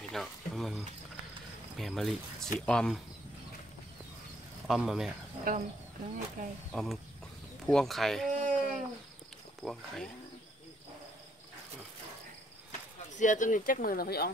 พี่น้องมึงแม่มะลิสีออมออมมาแม่ต้มน้องไอ้ไก่ออมพ่วงไข่พ่วงไข่เสือตัวนี้จักมือเหรอพี่อ๋อง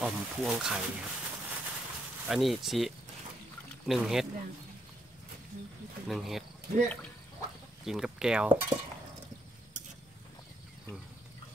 ออมพ่วงไข่ครับ อันนี้สีหนึ่งเฮ็ด หนึ่งเฮ็ดกินกับแก้ว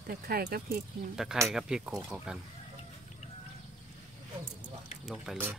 แต่ไข่ก็พริกนะตะไคร้กับพริกโขลกเข้ากัน ลงไปเลย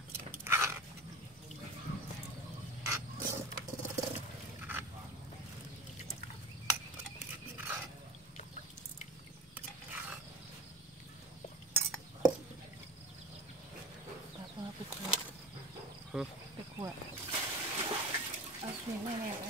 เอาพอไปขวดฮะไปขวด เอาเพียงแม่แม่ไป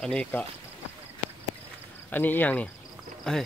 อันนี้ก็ อันนี้อหย่างนี่เอ้ย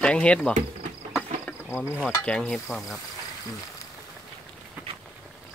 แกงเฮ็ดบ่อ๋อมีหอดแกงเฮ็ดพร้อมครับอืม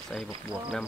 ใส่บวกบวกๆน้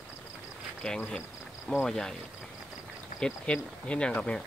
ำแกงเห็ดหม้อใหญ่ เฮ็ดเฮ็ดเฮ็ดหยังครับเนี่ย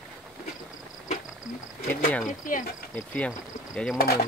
เฮ็ดอหยัง เฮ็ดเพียงเห็ดเฟียง เดี๋ยวยังมามึง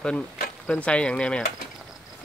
เพิ่นเพิ่นใส่อย่างเนี้ยแม่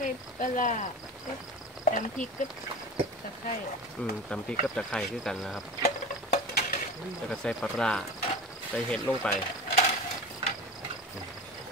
ใส่ปลาร้าเฮ็ดตำพริกกับตะไคร้อืมตำพริกกับตะไคร้คือกันนะครับแล้วก็ใส่ปลาร้าใส่เห็ดลงไปอืม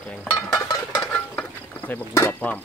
แกงเห็ดใส่บกบวบพร้อม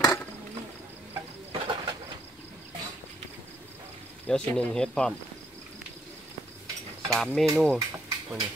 เดี๋ยวสิหนึ่งเฮ็ดพร้อมสามเมนูวันนี้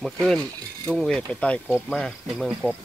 เมื่อคืนลุงเวทไปไต่กบมาในเมืองกบ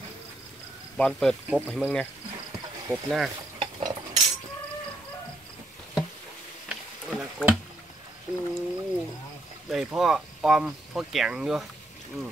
บอลเปิดกบให้เมึงเนี่ยกบหน้าแล้วกบอู้ได้พ่อออมพ่อแกงอยู่อืม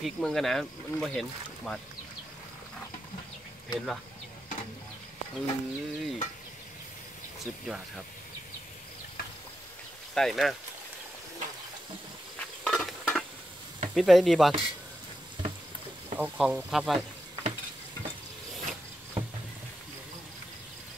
พริกมึงกันนะมันบ่เห็นบาดเห็นปะเฮ้ยสุดยอดครับไต่มา ปิดไปดีบอลเอาของพับไว้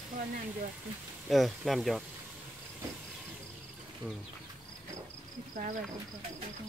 เพราะว่าน้ำเดือดเออ น้ำหยดอืมปิดฟ้าไว้ก่อนอนเดี๋ยวต้อง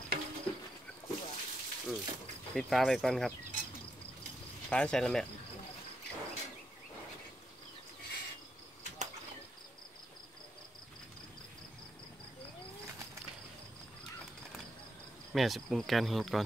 ปิดฟ้าไปก่อนครับ ฟ้าใส่แล้วแม่ แม่สิปรุงแกนเห็ดก่อน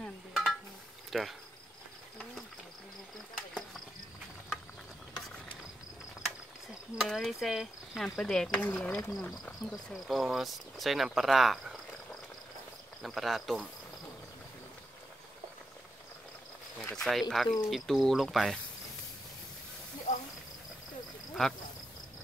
น้ำเดือดจ้ะใส่เนื้อได้ใส่น้ำปลาแดกอย่างเดียวได้พี่น้องต้องก็ใส่โอ้ใส่น้ำปลาร้าน้ำปลาร้าต้มแล้วก็ใส่ผักอีตูลงไปพัก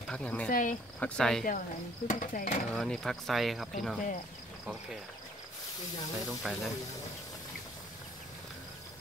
พักอย่างเนี้ยใส่ผักใส่เจ้าอะไรนี่คือผักใส่เออนี่พักใส่ครับพี่น้องแค่ของแท้ ใส่ลงไปเลย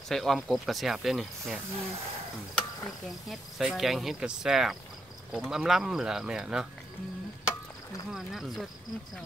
ใส่ออมกบกระแซบด้วยนี่เนี่ยเนี่ยอืมใส่แกงเฮ็ดใส่แกงเฮ็ดกระแซบผมอำล้ำเหรอแม่เนาะอืมหอนนะอืมสดน้ำเสา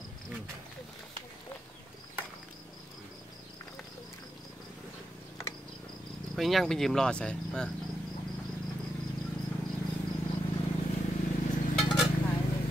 เพิ่งย่างไปยืมรอดใส่มา ขายเลย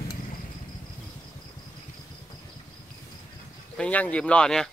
เพิ่งย่างยืมรอดเนี่ย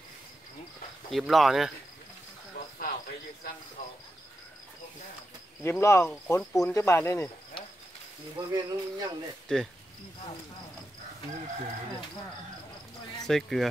ยืมรอดเนี่ยยืมรอดขนปูนจักบาทได้นี่มีบริเวณนู้นยังเนี่ยจีใส่เกลือ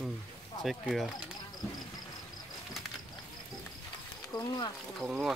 อืมใส่เกลือกุ้งว่ะผงนัว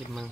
ชิมมึง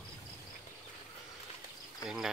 เป็นไง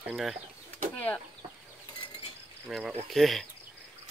เป็นไงเฮ้ยแม่ว่าโอเค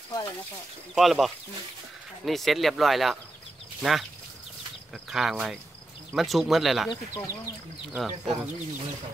พ่อเลยนะพ่อพอแล้วบอกนี่เสร็จเรียบร้อยแล้วนะก็ข้างไว้มันสุกหมดเลยล่ะเดี๋ยวสิโป่งลงเลยเออผสามมนี่อยู่เลยครับ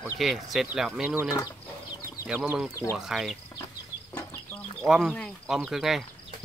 โอเค เสร็จแล้วเมนูหนึง เดี๋ยวมามึงขัวไข่อ้อมอ้อมไงออมคือไง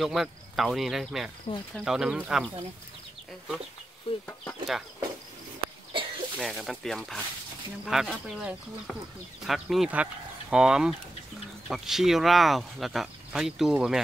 ยกมา เตานี่เลยแม่โอ้ทั้งเตาน้ำมันอ่ำเออปื้ดจ้ะแม่กันมันเตรียมผักยังพับ่กได้เอาไปไว้คู่คู่คู่ผักนี่ผักหอม ผักชีร่าว แล้วก็ผักอีตูบ่แม่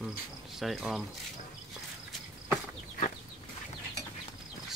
อืมใส่ออม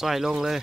ซอยลงเลย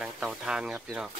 ดังเตาทานครับ พี่น้อง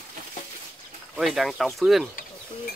โอ้ย ดังเตาฟืนเอาปื้ด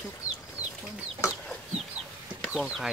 ชุบคนพ่วงไข่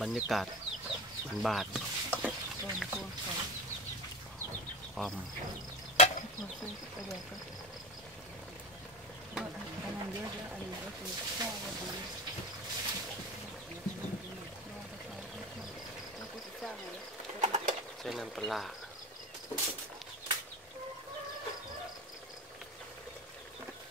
บรรยากาศบันบาดต้นพวงใส่ออมพวงใส่ไปเดี๋ยวก็ว่าอันนั้นเยอะแล้วอันนี้ก็คือแค่ว่าดีแล้วก็จะสร้างอะไร ใส่น้ำปลาร้า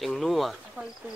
จังนัวค่อยตู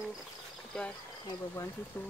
จอยให้บวันที่ตัว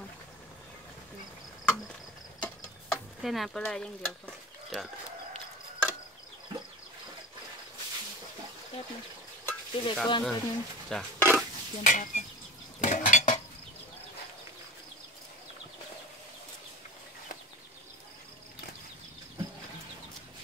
แค่น้ำปลาร้าอย่างเดียวก็ จ้ะ แป๊บนึงไปเด็กก่อนแป๊บนึง จ้ะ เตรียมพักก่อน เดี๋ยวครับ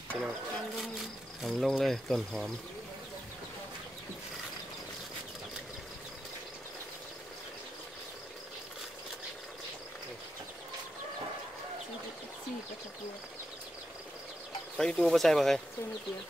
พี่น้อง ยังลง ทำลง เลยต้นหอมซี่ซี่ก็จะเกลือไปดูมาใส่มาเลยเส้นนิดเดียว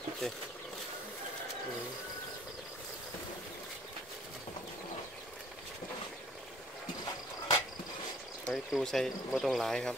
ไปดูใส่บ่ต้องหลายครับ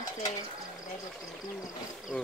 อืมเดี๋ยวให้เซได้เด็กนี่นะ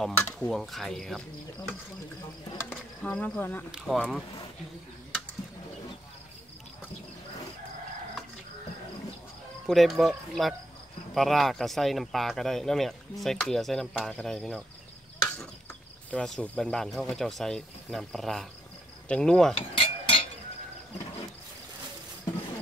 อืมมีแห้งแล้ววันเลิกกูน้ำซอสจำเสือกินหน้าเบิดวงนี่ Ừ. อ่อมพวงไข่ครับ หอมน้ำพอนะหอม ผู้ใดบ่มักปลาร้าก็ใส่น้ำปลาก็ได้เนาะแม่ใส่เกลือใส่น้ำปลาก็ได้พี่น้องแต่ว่าสูตรบ้านๆเขาก็จะใส่น้ำปลาร้าจังนัว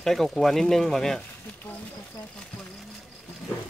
ใส่ข้าวคั่วนิดนึงบ่แม่ พี่โป้งจะใส่ข้าวคั่วนิดนึง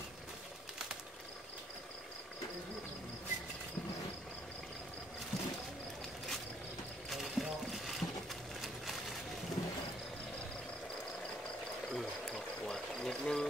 อืมข้าวคั่วนิดนึง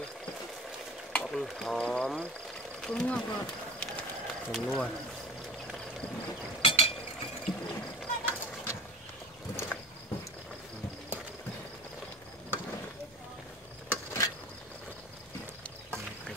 พอเป็น หอมปรุงเนื้อก็จังนัว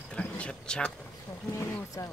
ไกลๆชัดๆของเมนูเจ้า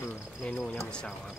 อืมเมนูยำเสาครับ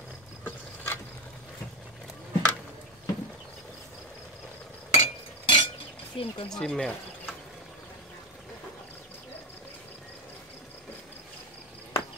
ชิมก่อนซิมแม่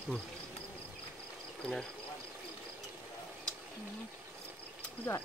อืมเป็นไงยอด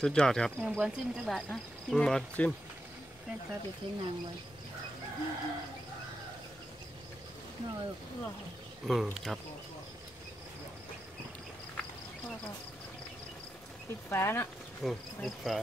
สุดยอดครับยังบวนชิมจักบาทนะชิอืมมนะบอสซิมแม่ค้าไปเทนางไว้น้อยพ่ออืมครับพ่อก็ปิดฝาเนาะอืมปิดฝา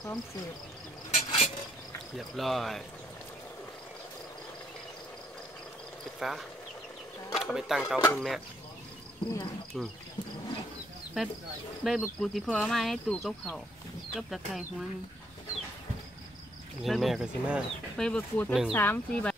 พร้อมเสิร์ฟเรียบร้อยปิดฝา เอาไปตั้งเตาคุณแม่นี่นะอืมใบใบบักกูดที่พ่อเอามาให้ตู่กับเขาวกับตะไคร้หัวหนึงนี่แม่ก็สิมา ใบบักกูดหนึ่สักงสามสี่ใบ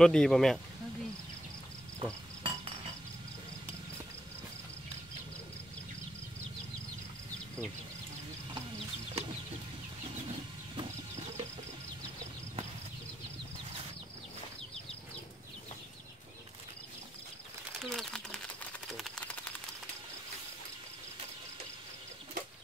รสดีป่ะแม่รสดีเ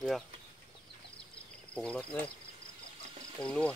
กลือปรุงรสเลยแตงนัว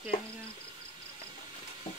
เกลือ วย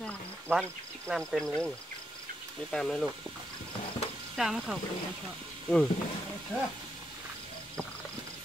สามบ้านน้ำเต็มเลยนี่ตามไหมลูกสามมันเขากันนะพ่ออืม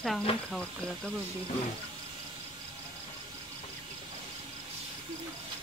สามมันเขาเกลือก็แบบดี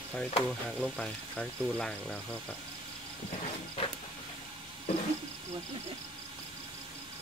ไฟตูหักลงไปไฟตูล่างแล้วเข้ากับ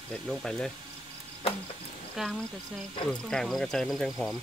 เด็ดลงไปเลย กลางมันจะใส่อืมกลางมันกระจายมันจังหอม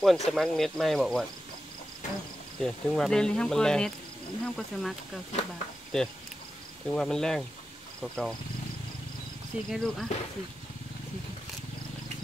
อ้วนสมัครเน็ตไหมบอกอ้วนเดี๋ยวถึงว่ามัเดือนนนี้ห้ามมันกดแรงเน็ตห้ามกดสมัครเก้าสิบบาทถึงว่ามันแรงกว่าเก่า สี่แค่ลูกอะสี่สี่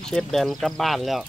เชฟแบนกลับบ้านแล้ว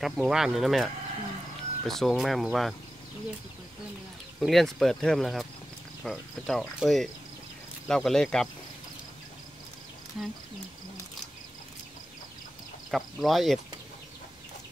กลับหมู่บ้านนี่นะแม่ อืมไปทรงมาหมู่บ้านเรียกสิเปิดเพิ่มเลยโรงเรียนสิเปิดเทอมแล้วครับก็พระเจ้า เอ้ย เราก็เลยกลับ ฮะกลับร้อยเอ็ด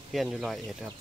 เรียนอยู่ร้อยเอ็ดครับ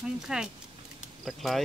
ไม่ใช่ตะไคร้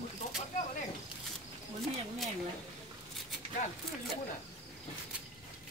มันแห้งแห้งเลย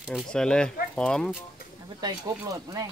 เงินใส่เลยหอมไปไต่กบโหลดมาแรง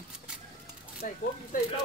ใส่กบใส่เต้า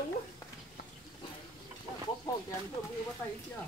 กบพ่อแกนเพื่อมือว่าใส่เชี่ย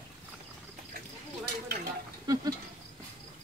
ผู้ไรก็หนั่นละ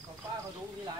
เขาป้าเขาดูนี่ไร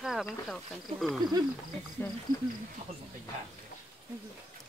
ข้าวมันเข้ากันกันอืม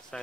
ใส่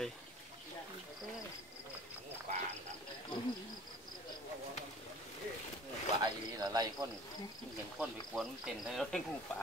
ป่าอีอะไรคนเห็นคนไปควนเต็นเลยเรื่องผู้ป่า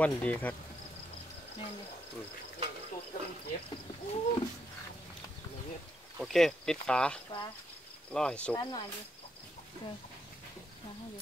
วันดีครับ แม่นเลย โอ เค ปิดฝาฟ้าล่อให้สุก ฟ้าหน่อยดิเออมาให้ดิ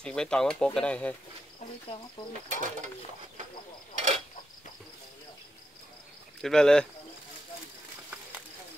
สิกใบตองมาโปกก็ได้เฮ้ยเอาไปจองมาปุ๊บขึ้นไปเลย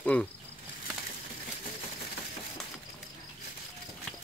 อืม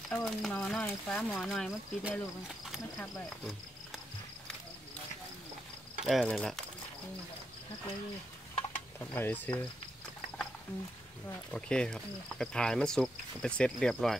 เอาหมอหน่อยฟ้าหมอหน่อยมาปิดได้ลูกมันมาทับไว้เออนั่นแหละ เออ ทับไว้เลยทำไปซื้ออืมก็โอเคครับกระถายมันสุกก็เป็นเสร็จเรียบร้อย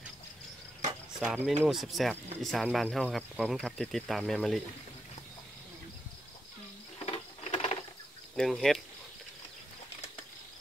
สามเมนูแซ่บๆอีสานบ้านเฮาครับขอบคุณครับที่ติดตามแม่มะลิหนึ่งเฮ็ด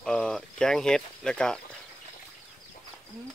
เอ่อแกงเฮ็ดแล้วก็อืม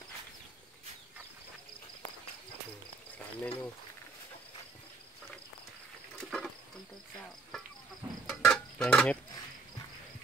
สามเมนูเป็นตัวเจ้าแกงเฮ็ด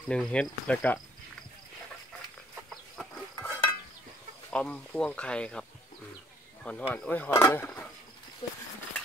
หนึ่งเฮ็ดแล้วก็ออมพ่วงไข่ครับหอนหอนโอ้ยหอนเนอะ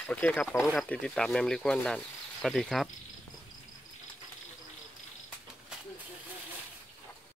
โอเคครับ ขอบคุณครับที่ติดตามแมมลิกวนดันสวัสดีครับ